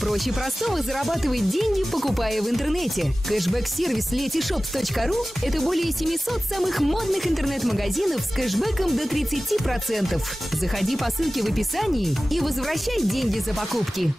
Проще простого зарабатывать деньги, покупая в интернете. Кэшбэк-сервис letyshops.ru – это более 700 самых модных интернет-магазинов с кэшбэком до 30%. Заходи по ссылке в описании и возвращай деньги за покупки.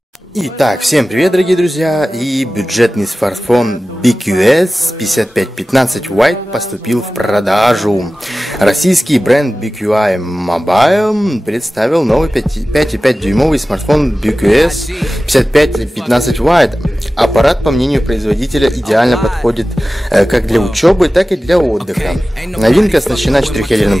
Итак, всем привет, дорогие друзья! И бюджетный смартфон BQS 5515 White поступил в продажу. Российский бренд BQI Mobile представил новый 5,5-дюймовый смартфон BQS 5515 White. Аппарат, по мнению производителя, идеально подходит э, как для учебы, так и для отдыха. Новинка оснащена четырехъядерным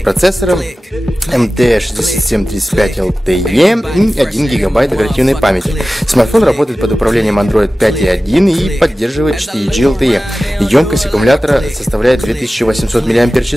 процессором MT6735 LTE и 1 гигабайт оперативной памяти. Смартфон работает под управлением Android 5.1 и поддерживает 4G LTE. Емкость аккумулятора составляет 2800 мАч.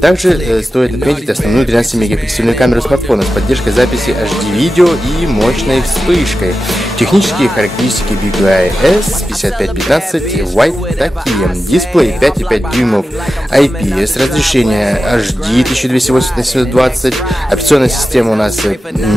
Также э, стоит отметить основную 13-мегапиксельную камеру смартфона с поддержкой записи HD-видео и мощной вспышкой. Технические характеристики BQI S 5515 White такие. Дисплей 5,5 дюймов IPS, разрешение HD 1280 на 720, операционная система у нас э,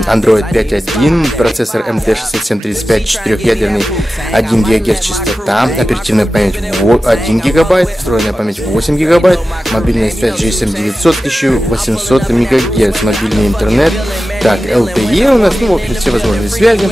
Android 5.1, процессор MT6735 4-ядерный, 1 ГГц частота, оперативная память 1 ГБ, встроенная память 8 ГБ, мобильная связь GSM 900 1800 МГц, мобильный интернет, так, LTE у нас, ну, в общем, все возможные связи,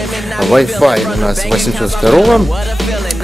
Wi-Fi у нас 802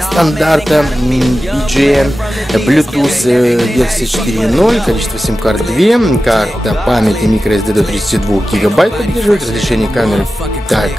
стандарта BGM, Bluetooth э, версия 4.0, количество сим-карт 2, карта памяти microSD до 32 гигабайт поддерживает, разрешение камеры так,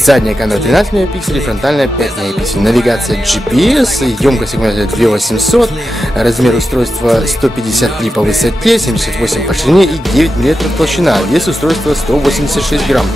задняя камера 13 мегапикселей, фронтальная 5 мегапикселей, навигация GPS, емкость аккумулятора 2800, размер устройства 150 ли по высоте, 78 по ширине и 9 мм толщина, вес устройства 186 грамм.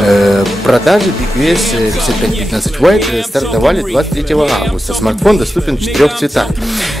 Э, продажи BQS 5515 White стартовали 23 августа. Смартфон доступен в четырех цветах.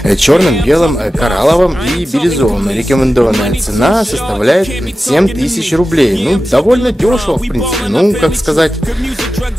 Э, черным, белым, э, коралловым и бирюзовым. Рекомендованная цена составляет 7000 рублей. Ну, довольно дешево, в принципе. Ну, как сказать,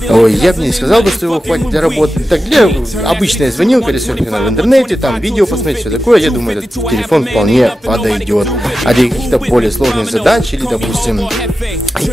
ой, я бы не сказал бы, что его хватит для работы. Так, для обычной звонилки или серфинга в интернете, там видео посмотреть, все такое, я думаю, этот телефон вполне подойдет. А для каких-то более сложных задач или, допустим,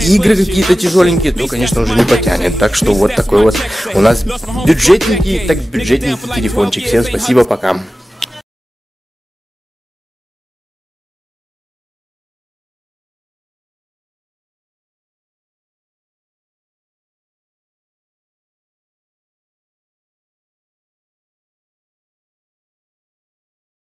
игры какие-то тяжеленькие, то, конечно, уже не потянет. Так что вот такой вот у нас бюджетненький, так бюджетненький телефончик. Всем спасибо, пока.